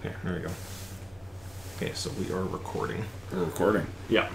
Okay, there we go. Okay, so we are recording. We're recording. Yeah.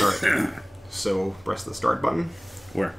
All right. so press the start button. Where?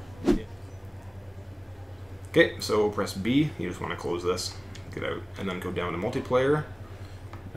Okay, so press B. You just want to close this, get out, and then go down to multiplayer.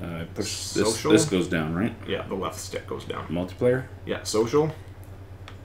Uh, push this. This goes down, right? Yeah, the left stick goes down. Multiplayer, Yeah, social.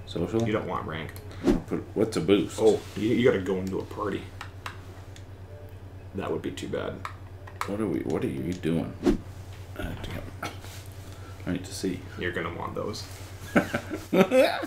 social. You don't want ranked. Put, what's a boost? Oh, you, you got to go into a party. That would be too bad. What are we? What are you doing? Uh, damn. I need to see. You're gonna want those.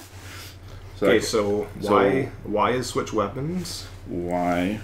So, Okay, so so- Y Y is switch weapons, why?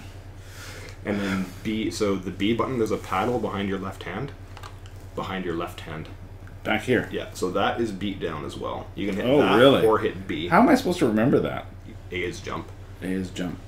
and then B. So the B button, there's a paddle behind your left hand. Behind your left hand. Back here. Yeah, so that is beat down as well. You can hit Oh, that really? or hit B. How am I supposed to remember that? A is jump, A is jump.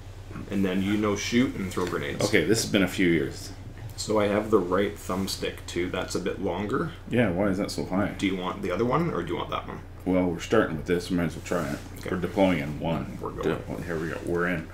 and then you know shoot and throw grenades. Okay, this has been a few years. So I have the right thumbstick too. That's a bit longer. Yeah, why is that so high? Do you want the other one or do you want that one? Well, we're starting with this. We might as well try it. Okay. We're deploying in one. We're going. De- here we go. We're in.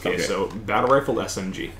Okay, Okay. so battle rifle SMG.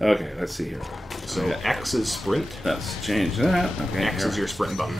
Okay, let's see here. So. X is sprint. Let's change that. Okay, X here. is your sprint button.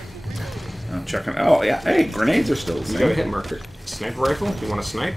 I'm checking. Oh yeah. Hey, grenades are still the You got a hit marker. Sniper rifle. You want to snipe?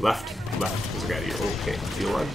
Left. Left. There's a guy here. Okay. Feel right?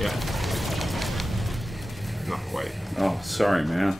Yeah. Not quite. Oh, sorry, man.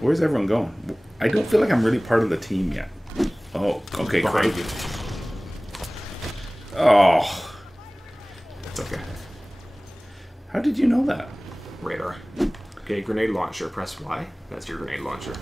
Where's everyone going? I don't feel like I'm really part of the team yet. Oh, okay, great. Oh, It's okay. how did you know that? Radar. Okay, grenade launcher. Press Y. That's your grenade launcher.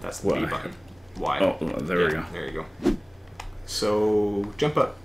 That's the B Y. button. Y. Oh, well, there we go. There you go. So jump up.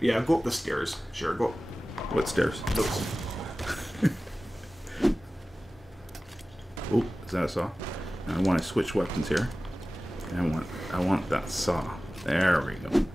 Yeah, go up the stairs. Sure, go up What stairs? those. Oh, is that a SAW? I want to switch weapons here. I want, I want that SAW. There we go.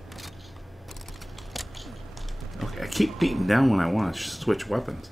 Okay, I keep beating down when I want to switch weapons.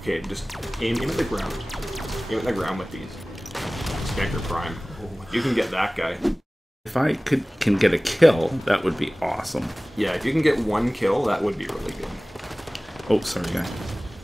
Okay, just aim, aim at the ground. Aim at the ground with these. Sniper Prime. You can get that guy. If I could can get a kill, that would be awesome. Yeah, if you can get one kill, that would be really good. Oh, sorry, guy.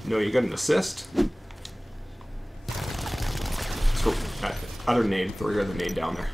No, you got an assist. So, uh, other nade, throw your other nade down there.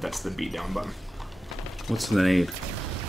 That's the beat down button. What's the nade?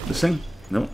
This thing? Nope.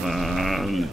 Um,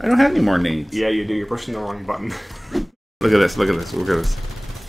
I don't have any more nades. Yeah, you do. You're pushing the wrong button. Look at this. Look at this. Look at this.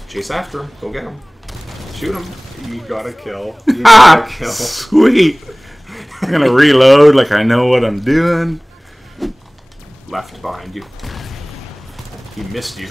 Chase after him. Go get him. Shoot him. You got a kill. You Ah, got a kill. sweet. I'm gonna reload like I know what I'm doing. Left behind you. He missed you.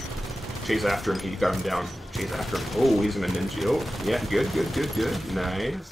Chase after him. He got him down. Chase after him. Oh, he's in a ninja. Oh, yeah, good, good, good, good. Nice.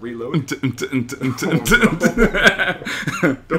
Reload. Isn't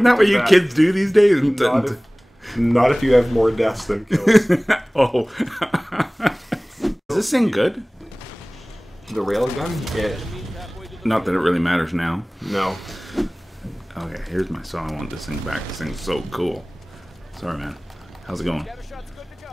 that what you that. kids do these days? Not if, not if you have more deaths than kills. oh. Is this thing good? the railgun? Yeah. Not that it really matters now. No. Okay, here's my SAW. I want this thing back. This thing's so cool. Sorry, man. How's it going?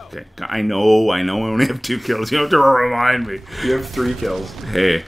Okay, I know, I know I only have two kills. You have to remind me. You have three kills. Hey,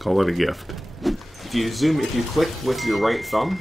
call it a gift. If you zoom, if you click with your right thumb,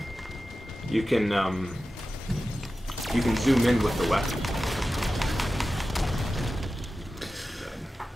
you can um, you can zoom in with the weapon.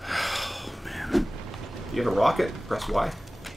Oh man! You have a rocket? Press Y.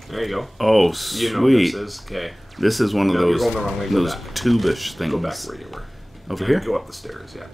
There you go. Oh, You know sweet. what this is. Okay. This is one of No, those going the wrong way. Go those tubish things. Go back where you were. Over Yeah, here? Go up the stairs. Yeah.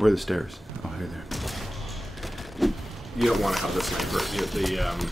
Where are the stairs? Oh, here there. You don't want to have the sniper. You have the um,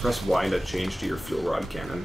press Y to change to your fuel rod cannon.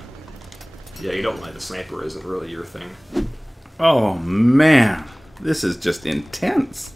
Yeah, you don't like the sniper. Isn't really your thing. Oh man, this is just intense.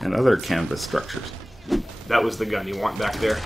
And other canvas structures. That was the gun you want back there.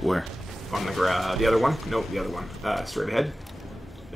Where? On the gra- the other one? Nope, the other one. Uh, straight ahead.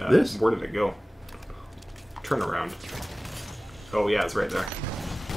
Uh, This? Where did it go? Turn around. Oh yeah, it's right there.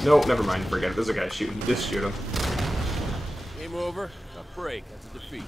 No, never mind. Forget it. There's a guy shooting. Just shoot him. Game over. A break. That's a defeat.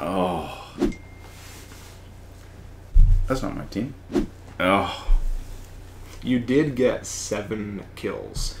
Oh. That's not my team. Oh. You did get seven kills.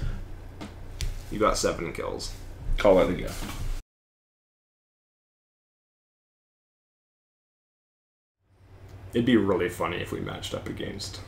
You got seven kills. Call it a gift. It'd be really funny if we matched up against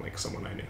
like someone I knew.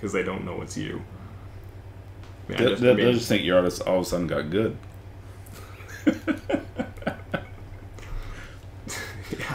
Because they don't know it's you. Man, They'll, just- they'll- I mean, they'll just think you all of, all of a sudden got good. yeah,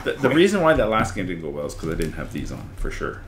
The, the reason why that last game didn't go well is because I didn't have these on, for sure.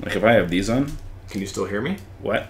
Like, if I have these on, Can you still hear me? what?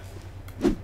Covenant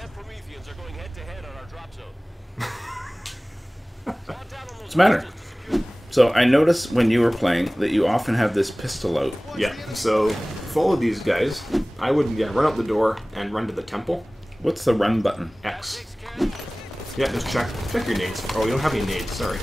and Prometheans are going head to head on our drop zone. Slot down on those What's the matter? hostiles to secure- So I noticed when you were playing that you often have this pistol out. Yeah. So follow these guys. I would yeah run out the door and run to the temple. What's the run button? X. Yeah, just check check your nades. Oh, you don't have any nades. Sorry.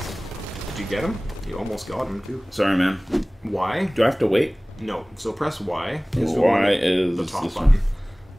Did you get them? You almost got them too. Sorry, man. Y? Do I have to wait? No. So press Y. Y is the top this button. one.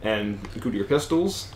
And go to your pistols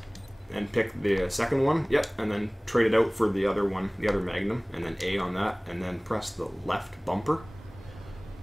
and pick the second one. Yep. And then trade it out for the other one, the other Magnum, and then A on that, and then press the left bumper.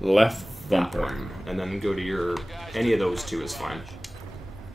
Left That bumper. one, and then go to your any of those two is fine.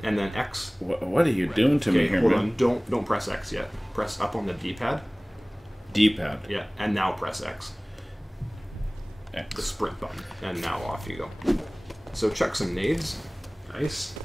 And then X. What, what are you doing to me here, hold man? on. Don't don't press X yet. Press up on the D-pad. D-pad. Yeah, and now press X, X. the sprint button, and now off you go. So check some nades. Nice.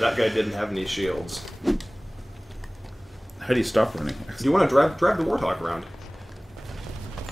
That guy didn't have any shields. How do you stop running? Do you want to drive drive the warthog around?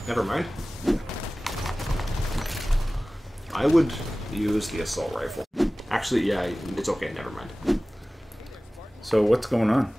Never mind. I would use the assault rifle. Actually, yeah, it's okay. Never mind. So what's going on?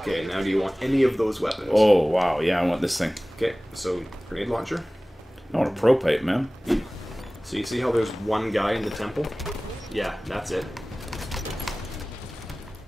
Okay, now do you want any of those weapons? Oh wow, yeah, I want this thing. Okay, so grenade launcher. I want a pro pipe, man. So you see how there's one guy in the temple? Yeah, that's it.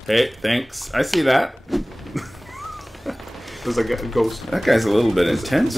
Hey, thanks. I see that. There's a ghost. That guy's a little bit intense.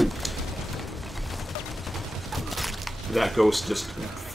That ghost just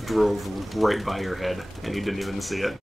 drove right by your head, and you didn't even see it.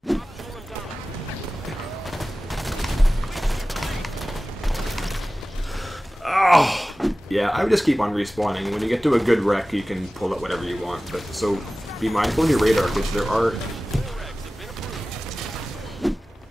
Oh, Yeah, I would just keep on respawning. When you get to a good REQ, you can pull up whatever you want. But so be mindful of your radar, because there are.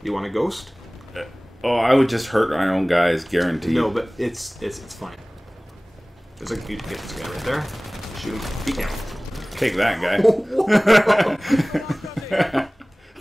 You want a ghost? Oh, I would just hurt my own guys, guaranteed. No, but it's it's it's fine. There's a you get this guy right there. Shoot him. Beat him. Take that guy.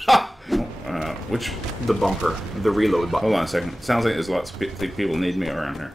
uh, which? The bumper, the reload button. Hold on a second. Sounds like there's lots of pe- people need me around here.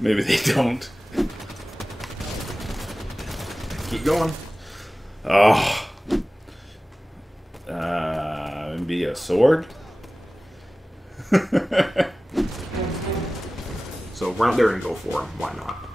Maybe they don't. Keep going. Oh. Uh, maybe a sword. So run out there and go for him. Why not?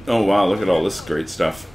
Oh wow! Look at all this great stuff.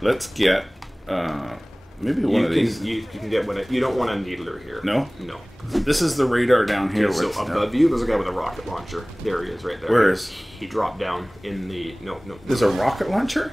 Let's get uh, maybe one you of can, these. You, you can get one. You don't want a needler here. No? No. This is the radar down here. Okay, so it's- above you, there's a guy with a rocket launcher. There he is, right there. Where is- He dropped down in the no no. There's a rocket launcher.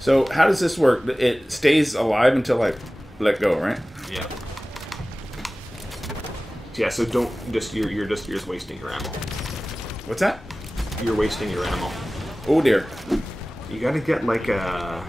So how does this work? It stays alive until I let go, right? Yeah. Yeah. So don't just you're you're just you're just wasting your ammo. What's that? You're wasting your ammo. Oh dear. You gotta get like a.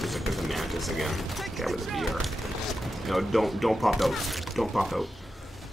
There's a, there's a mantis again. Guy with a BR. No, don't don't pop out. Don't pop out.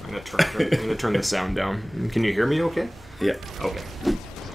I'm gonna turn. turn I'm gonna turn the sound down. Can you hear me? Okay. Yeah. Okay.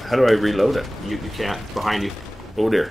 How do I reload it? You you can't. Behind you. Oh dear.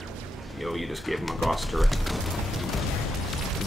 Yo, you just gave him a Gauss turret.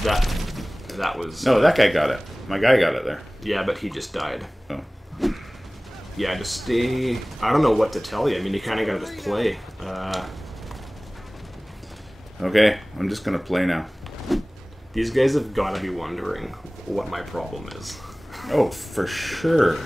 That that was No, that guy got it. My guy got it there. yeah, but he just died. Oh. Yeah, just stay. I don't know what to tell you. I mean, you kind of gotta just play. Uh, Okay, I'm just gonna play now. these guys have got to be wondering what my problem is. Oh, for sure.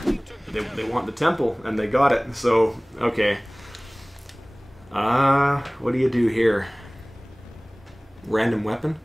They, they want the temple, and they got it. So okay. Uh, what do you do here? Random weapon.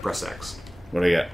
Press X. What do I get?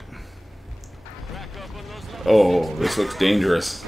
Rack up on those levels. Oh, this looks dangerous.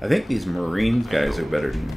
I think these Marines guys are better than me.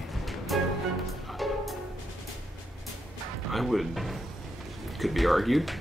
I would. Could be argued.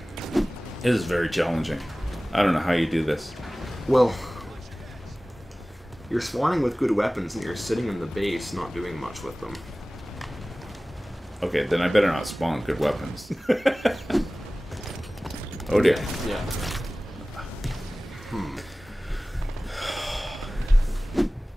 It is very challenging. I don't know how you do this. Well, you're spawning with good weapons, and you're sitting in the base, not doing much with them. Okay, then I better not spawn good weapons. oh dear. Yeah. Hmm.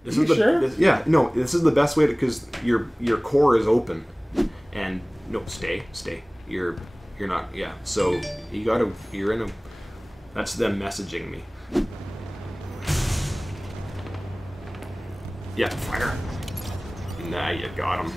This You is the sure? this- yeah no. This is the best way to because your your core is open, and no stay stay. You're you're not yeah. So you gotta you're in a. That's them messaging me. Yeah, fire. Nah, you got him.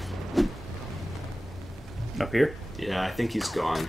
Up here? Yeah, I think he's gone.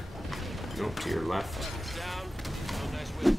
Nope, to your left. Down. Nice win.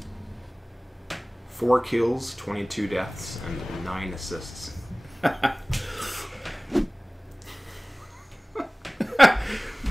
Four kills, 22 deaths, and nine assists.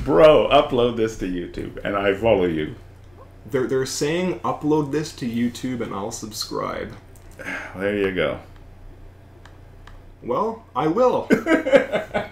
Bro, upload this to YouTube and I follow you. They're, they're saying upload this to YouTube and I'll subscribe. There you go. Well, I will.